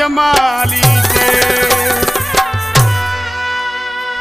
जमाली के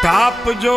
टाप जो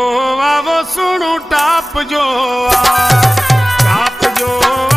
वो सुनो टाप जो टाप जो